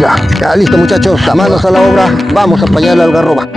Ya, ya listo muchachos, manos a la obra, vamos a apañar la algarroba.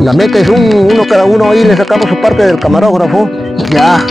La meta es un, uno cada uno ahí, le sacamos su parte del camarógrafo. Ya.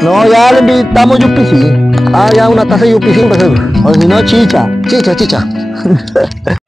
No, ya le invitamos yupisín. Ah, ya una taza de yupisín, pues, si no, chicha. Chicha, chicha.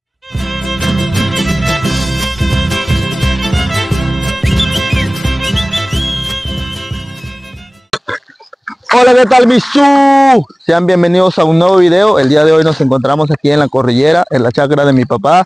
Hola, ¿qué tal, Misú? Sean bienvenidos a un nuevo video. El día de hoy nos encontramos aquí en la cordillera, en la chacra de mi papá.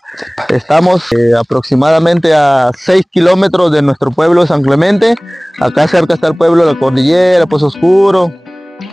Estamos eh, aproximadamente a 6 kilómetros de nuestro pueblo de San Clemente. Acá cerca está el pueblo de la cordillera, pues oscuro.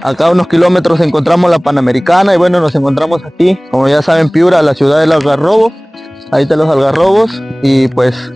Acá a unos kilómetros encontramos la Panamericana y bueno, nos encontramos aquí, como ya saben, Piura, la ciudad del algarrobo. Ahí están los algarrobos y pues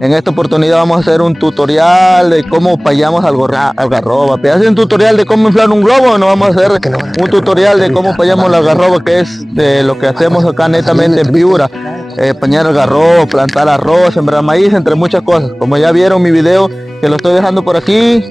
en esta oportunidad vamos a hacer un tutorial de cómo payamos algarroba. ¿Hacer un tutorial de cómo inflar un globo? No vamos a hacer un tutorial de cómo payamos la algarroba, que es de lo que hacemos acá netamente en Piura. Eh, pañar algarrobo, plantar arroz, sembrar maíz, entre muchas cosas. Como ya vieron mi video, que lo estoy dejando por aquí,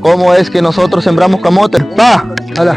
cómo es que nosotros sembramos camote. ¡Pa! ¡Hala!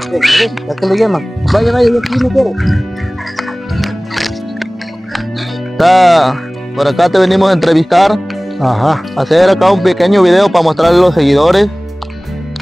Lo llaman. Vaya, vaya, aquí no quiero. Está por acá te venimos a entrevistar. Ajá. Hacer acá un pequeño video para mostrarle a los seguidores.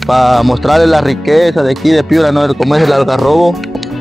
Para mostrarles la riqueza de aquí de Piura, ¿no? Cómo es el algarrobo.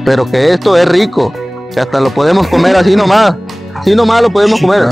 Pero que esto es rico. Que hasta lo podemos comer así nomás. Así nomás lo podemos comer.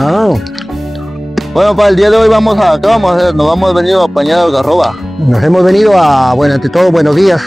Bueno, para el día de hoy vamos a, ¿qué vamos a hacer? Nos vamos a venir a apañar algarroba. Nos hemos venido a, bueno, ante todo, buenos días.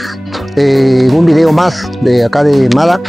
Eh, un video más de acá de Mada.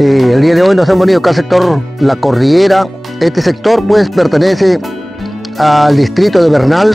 Eh, el día de hoy nos hemos venido acá al sector La Cordillera, este sector pues pertenece al distrito de Bernal,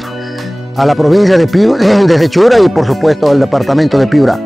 a la provincia de, Piura, de Sechura y por supuesto al departamento de Piura.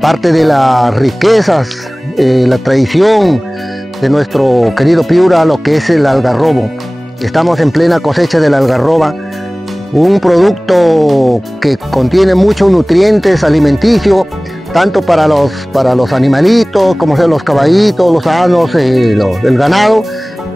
Parte de las riquezas, eh, la tradición de nuestro querido Piura, lo que es el algarrobo. Estamos en plena cosecha del algarroba, un producto que contiene muchos nutrientes alimenticios, tanto para los, para los animalitos, como sean los caballitos, los anos, eh, el ganado,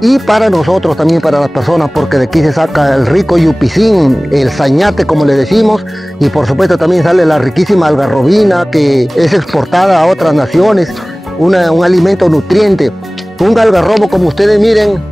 y para nosotros también, para las personas, porque de aquí se saca el rico yupicín, el sañate como le decimos, y por supuesto también sale la riquísima algarrobina que es exportada a otras naciones, un alimento nutriente. Un algarrobo, como ustedes miren,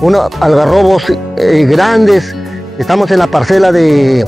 unos algarrobos eh, grandes, estamos en la parcela de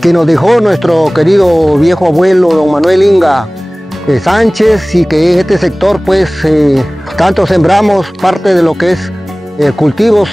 que nos dejó nuestro querido viejo abuelo, don Manuel Inga, Sánchez y que en este sector pues eh, tanto sembramos parte de lo que es eh, cultivos,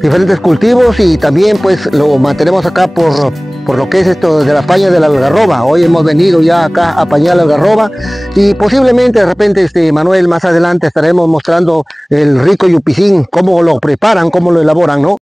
diferentes cultivos y también pues lo mantenemos acá por, por lo que es esto de la paña de la algarroba. Hoy hemos venido ya acá a pañar la algarroba y posiblemente de repente este Manuel más adelante estaremos mostrando el rico yupicín, cómo lo preparan, cómo lo elaboran, ¿no?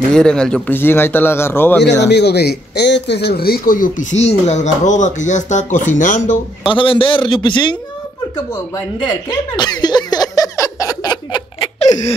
Miren el yupicín, ahí está la algarroba. Miren amigos, ve, este es el rico yupicín, la algarroba que ya está cocinando. ¿Vas a vender yupicín? No, porque voy a vender, ¿qué me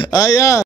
Ah, ya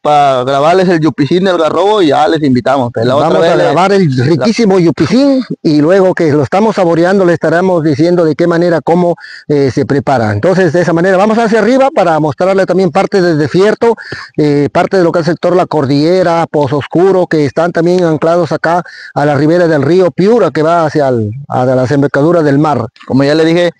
para grabarles el yupicín del garrobo y ya les invitamos. Pues, Vamos a grabar el riquísimo yupicín y luego que lo estamos saboreando le estaremos diciendo de qué manera, cómo eh, se prepara. Entonces de esa manera vamos hacia arriba para mostrarle también parte del desierto, eh, parte de lo que es el sector La Cordillera, Pozo Oscuro, que están también anclados acá a la ribera del río Piura que va hacia el, a la desembocadura del mar. Como ya le dije,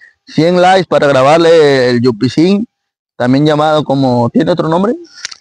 100 likes para grabarle el yupicín, también llamado como, ¿tiene otro nombre?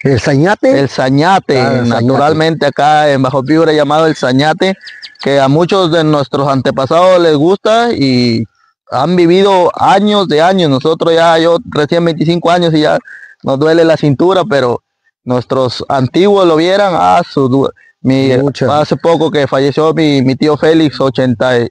El sañate. El sañate, ah, naturalmente acá en Bajo Piura llamado el sañate, que a muchos de nuestros antepasados les gusta y han vivido años de años. Nosotros ya, yo recién 25 años y ya nos duele la cintura, pero nuestros antiguos lo vieran, a ah, su, mi, hace poco que falleció mi, mi tío Félix, 80,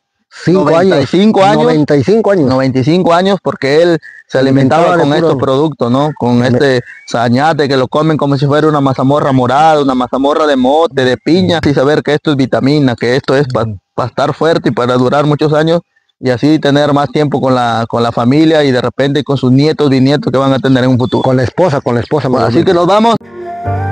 95 años, 95 años. 95 años porque él se alimentaba con estos productos, ¿no? Con este sañate que lo comen como si fuera una mazamorra morada, una mazamorra de mote, de piña, y saber que esto es vitamina, que esto es para estar fuerte y para durar muchos años y así tener más tiempo con la, con la familia y de repente con sus nietos, y nietos que van a tener en un futuro. Con la esposa, con la esposa. así que nos vamos.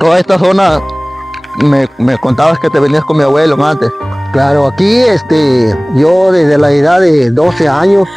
Toda esta zona, me, me, contabas que te venías con mi abuelo antes. Claro, aquí este, yo desde la edad de 12 años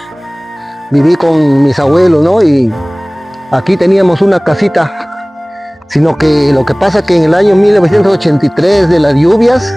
viví con mis abuelos, ¿no? Y aquí teníamos una casita sino que lo que pasa que en el año 1983 de las lluvias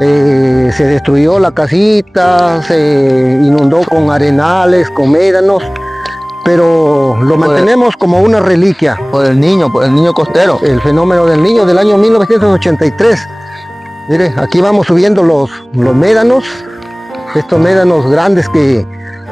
eh, se destruyó la casita, se inundó con arenales, con médanos, pero lo mantenemos como una reliquia. Por el niño, por el niño costero. El fenómeno del niño del año 1983. Mire, aquí vamos subiendo los, los médanos, estos médanos grandes que,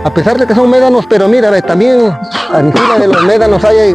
a pesar de que son médanos, pero mira, ve, también encima de los médanos hay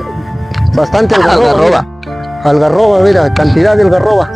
bastante algarroba. Algarroba. Mira, algarroba, mira, cantidad de algarroba.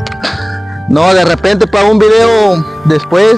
No, de repente para un video después,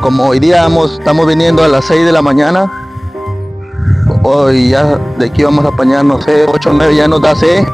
como hoy día vamos- estamos viniendo a las 6 de la mañana, hoy ya de aquí vamos a apañar, no sé, 8 o 9 ya nos da sed.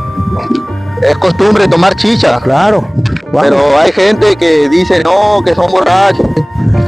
Es costumbre tomar chicha, Claro. vamos. pero hay gente que dice no, que son borrachos,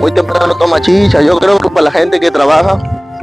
muy temprano toma chicha. Yo creo que para la gente que trabaja,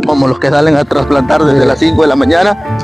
como los que salen a trasplantar desde las 5 de la mañana,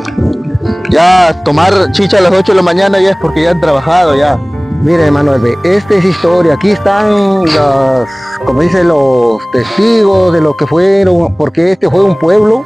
ya tomar chicha a las 8 de la mañana ya es porque ya han trabajado ya. Mire, Manuel, esta es historia. Aquí están las, como dicen los testigos de lo que fueron, porque este fue un pueblo,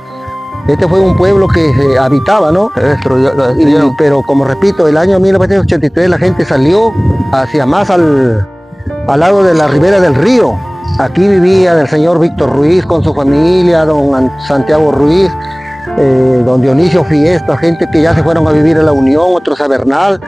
este fue un pueblo que se habitaba, ¿no? Destruyó- Y- pero como repito, el año 1983 la gente salió hacia más al, al lado de la ribera del río. Aquí vivía el señor Víctor Ruiz con su familia, don An- Santiago Ruiz, eh, don Dionisio Fiesta, gente que ya se fueron a vivir a la Unión, otros a Bernal.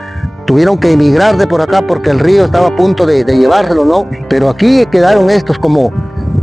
Tuvieron que emigrar de por acá porque el río estaba a punto de, de llevárselo, ¿no? Pero aquí quedaron estos como,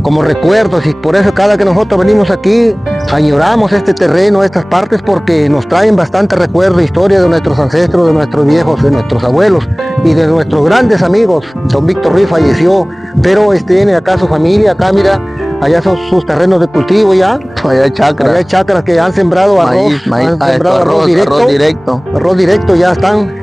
como recuerdos y por eso cada que nosotros venimos aquí añoramos este terreno, estas partes porque nos traen bastante recuerdo, historia de nuestros ancestros, de nuestros viejos, de nuestros abuelos y de nuestros grandes amigos. Don Víctor Ruiz falleció, pero este, tiene acá su familia, acá mira, allá son sus terrenos de cultivo ya, Allá hay chacra, allá hay chacras que han sembrado arroz, maíz, maíz, han ah, esto, arroz, directo, arroz directo, arroz directo ya están.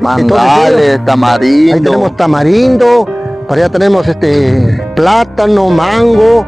mangales, ellos- tamarindo, Ahí tenemos tamarindo, para allá tenemos este plátano, mango,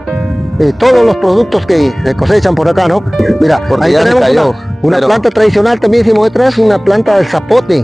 eh, todos los productos que se cosechan por acá, ¿no? Mira, Porque ahí tenemos cayó, una, una pero- planta tradicional también, si muestra, es una planta del zapote.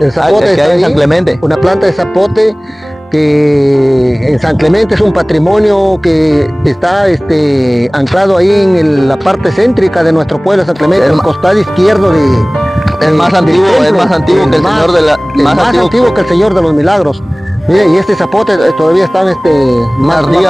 El Ah, zapote que está hay en San Clemente. Una planta de zapote que en San Clemente es un patrimonio que está este, anclado ahí en el- la parte céntrica de nuestro pueblo, San Clemente, El el costado izquierdo de, Es más del antiguo, es más antiguo que el señor de la, más más, antiguo, antiguo que el Señor de los Milagros. Mire, y este zapote eh, todavía están este, más, una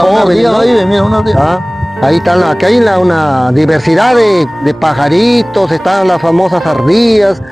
¿no? ahí, mira, una. Ah, ahí está la, aquí hay la- una diversidad de, de pajaritos, están las famosas ardillas,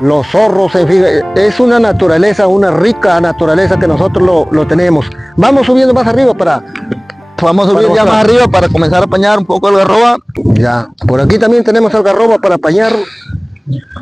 los zorros, en fin, es una naturaleza, una rica naturaleza que nosotros lo, lo tenemos. Vamos subiendo más arriba para... Vamos a subir ya más arriba para comenzar a apañar un poco el garroba. Ya, por aquí también tenemos algarroba para apañar.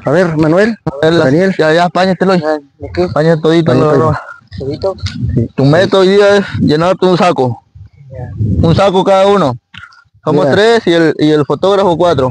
A ver, Manuel, A ver, las- Daniel. Ya, ya, apáñatelo. Apaña todito el Apaña, garroba. Tu meta hoy día es llenarte un saco. Un saco cada uno. Somos Mira. tres y el, y el fotógrafo cuatro.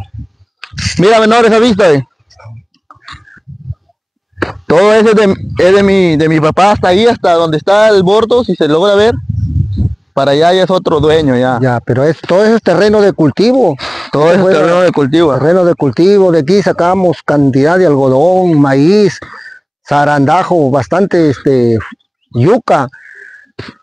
Mira, menores, ¿has visto? eh? Todo eso es de, es de mi, de mi papá hasta ahí, hasta donde está el bordo, si se logra ver. Para allá ya es otro dueño ya. ya, pero es, todo eso es terreno de cultivo. Todo es Bueno, terreno de cultivo. terreno de cultivo, de aquí sacamos cantidad de algodón, maíz, zarandajo, bastante este yuca.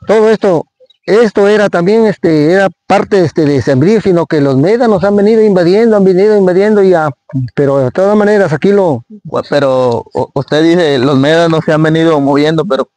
Todo esto, esto era también este, era parte este, de sino que los médanos han venido invadiendo, han venido invadiendo ya, pero de todas maneras aquí lo, Pero usted dice, los médanos se han venido moviendo, pero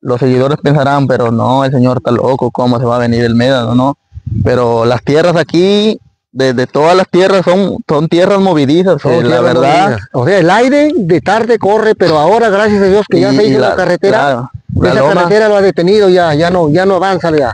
los seguidores pensarán, pero no, el señor está loco, ¿cómo se va a venir el médano, no? Pero las tierras aquí, desde todas las tierras, son, son tierras movidizas, son eh, la verdad. O sea, el aire de tarde corre, pero ahora gracias a Dios que ya y- se hizo la, la- carretera, la esa carretera lo ha detenido ya, ya no, ya no avanza ya.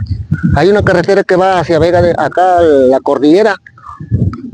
Hay una carretera que va hacia Vega de acá la cordillera.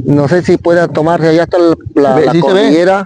No sé si pueda tomarse, allá está la, sí cordillera.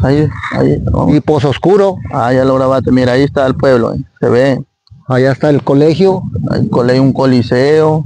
Ahí, ahí, oh, y Pozo Oscuro, ah, ya lo grabaste, mira, ahí está el pueblo, eh, se ve, allá está el colegio, hay un coliseo,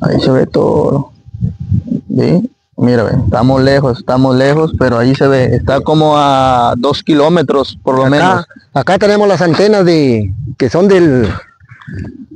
ahí se ve todo, ¿sí? Mira, ve, estamos lejos, estamos lejos, pero ahí se ve, está como a dos kilómetros por lo menos. acá, tenemos las antenas de que son del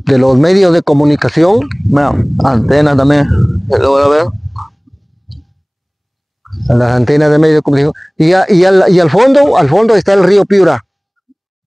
de los medios de comunicación, Bueno, antena también. ¿Se logra ver? las antenas de medios de comunicación. Y, a- y, al, y al fondo, al fondo está el río Piura.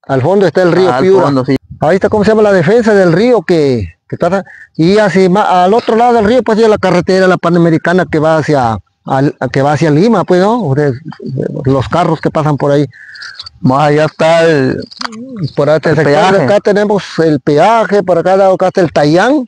Al fondo está el río Al Piura. fondo, sí. Ahí está cómo se llama la defensa del río que, que está y ma- al otro lado del río pues ya la carretera la panamericana que va hacia al, que va hacia Lima, pues, ¿no? De- de los carros que pasan por ahí. Más allá está el, Por acá, El peaje. acá tenemos el peaje, por acá, está el Tayán,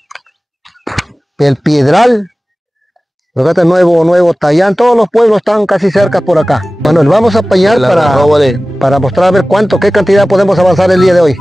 el Piedral, por acá está el nuevo, nuevo Tayán, todos los pueblos están casi cerca por acá. Bueno, vamos a apañar para, para mostrar a ver cuánto, qué cantidad podemos avanzar el día de hoy,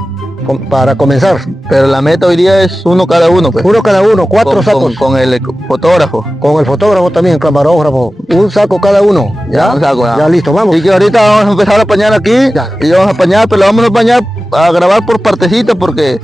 para comenzar. Pero la meta hoy día es uno cada uno, pues. Uno cada uno, cuatro con, sacos, con- con el fotógrafo. con el fotógrafo también, camarógrafo, un saco cada uno, ¿ya? un saco, ya. ya listo, vamos. Así que ahorita vamos a empezar a apañar aquí. Ya. Y vamos a apañar, pero vamos a apañar a grabar por partecitas porque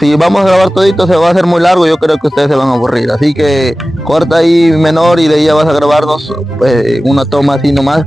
si vamos a grabar todito se va a hacer muy largo. Yo creo que ustedes se van a aburrir. Así que corta ahí menor y de ahí ya vas a grabarnos pues, una toma así nomás.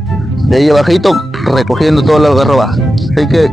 De ahí abajito recogiendo todo el algarroba. Así que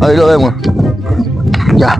ahí lo vemos. Ya.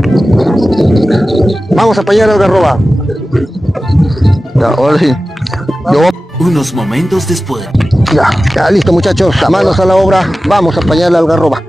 Vamos a apañar el garroba. Ya, ahora sí. Yo Unos momentos después. Ya, ya listo muchachos, manos a la obra, vamos a apañar la algarroba.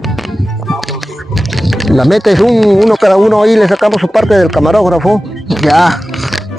La meta es un, uno cada uno, ahí le sacamos su parte del camarógrafo. ya.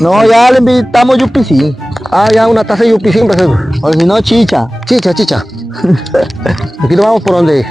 No, ya le invitamos Yupi, Ah, ya una taza de yupi siempre. se- O si no, chicha. Chicha, chicha. Aquí nos vamos por donde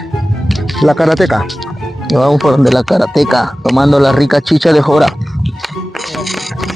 la karateca. Nos vamos por donde la karateca, tomando la rica chicha de jora.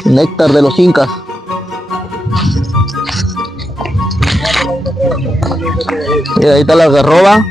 Néctar de los incas. Mira, ahí está la garroba.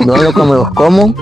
Yo lo que los como.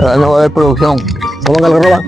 Ahora no va a haber producción. Pongan la algarroba.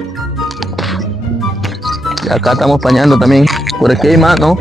Y acá estamos pañando también. Por aquí hay más, ¿no?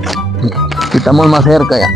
Estamos más cerca ya.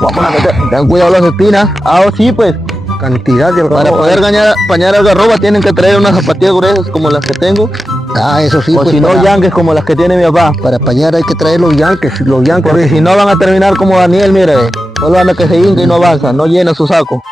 Vamos a meter. Ten cuidado las espinas. Ah, oh, sí, pues. Cantidad de Para algarroba. poder ganar, pañar algarroba tienen que traer unas zapatillas gruesas como las que tengo. Ah, eso sí, o pues si no, para, yanques como las que tiene mi papá. para apañar hay que traer los yanques, los yanques. Porque si no van a terminar como Daniel, mire. Solo anda que se hinca y no avanza, no llena su saco.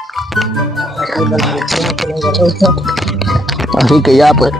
Así que ya pues.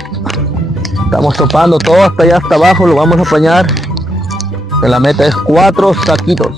Estamos topando todo hasta allá hasta abajo, lo vamos a apañar. Que la meta es cuatro saquitos.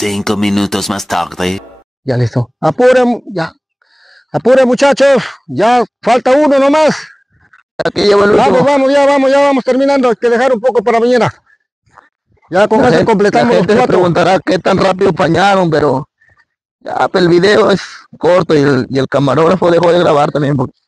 Cinco minutos más tarde. Ya listo. Apuren, ya. Apuren muchachos, ya falta uno nomás. Aquí llevo el Vamos, último. vamos, ya vamos, ya vamos terminando. Hay que dejar un poco para mañana. Ya con La eso gente- completamos la los gente se cuatro. preguntará qué tan rápido pañaron, pero ya pues, el video es corto y el, y el camarógrafo dejó de grabar también porque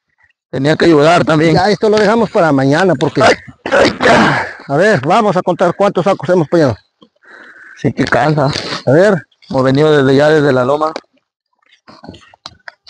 tenía que ayudar también. Ya esto lo dejamos para mañana porque... A ver, vamos a contar cuántos sacos hemos pañado. Sí que cansa. A ver, Hemos venido desde ya desde la loma.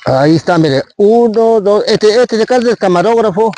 ahí está, mire. Uno, dos, este, este de acá es del camarógrafo.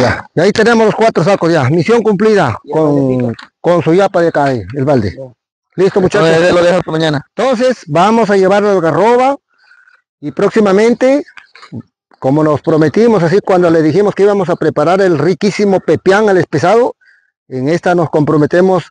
Ya, y ahí tenemos los cuatro sacos ya. Misión cumplida con, con su yapa de acá, el balde. Listo muchachos. Entonces, lo dejo para mañana. Entonces, vamos a llevarlo al garroba y próximamente, como nos prometimos, así cuando le dijimos que íbamos a preparar el riquísimo pepián al espesado, en esta nos comprometemos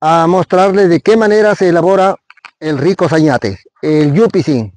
a mostrarle de qué manera se elabora el rico sañate, el yupisin.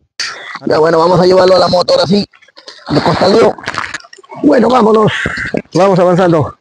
Ya bueno, vamos a llevarlo a la moto ahora sí. De costadero. Bueno, vámonos. Vamos avanzando.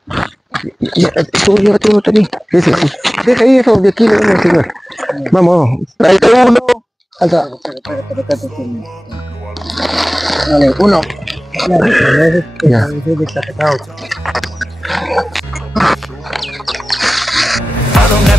Tú llévate uno. Deja ahí eso de aquí, señor. Vamos. Tráete uno. Alza. Uno. Ya.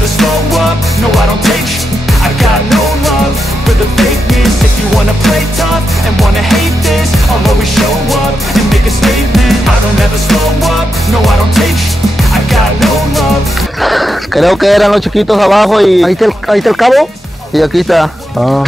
I don't ever slow up, no I don't take sh- I got no love for the fakeness If you wanna play tough and wanna hate this I'll always show up and make a statement I don't ever slow up, no I don't take sh- I got no love Creo que eran los chiquitos abajo y, Ahí está el, ahí está el cabo. y aquí está. Ah.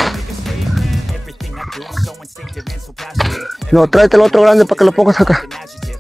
No, tráete el otro grande para que lo pongas acá.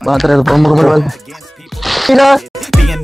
Vamos a traer, podemos comer algo. Mira.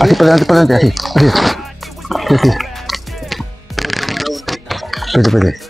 Así para adelante, para adelante, así. Así. así. Espérate, espérate.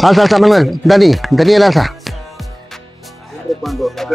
Alza, alza, Manuel. Dani, Daniel, alza.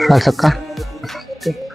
Alza acá.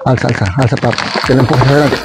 Alza, alza, alza para que lo empujes adelante.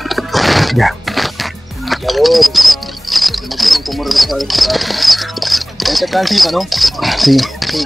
Ya. Este no tengo cómo regresar. Este está encima, ¿no? Sí. Sí.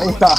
Ahí está.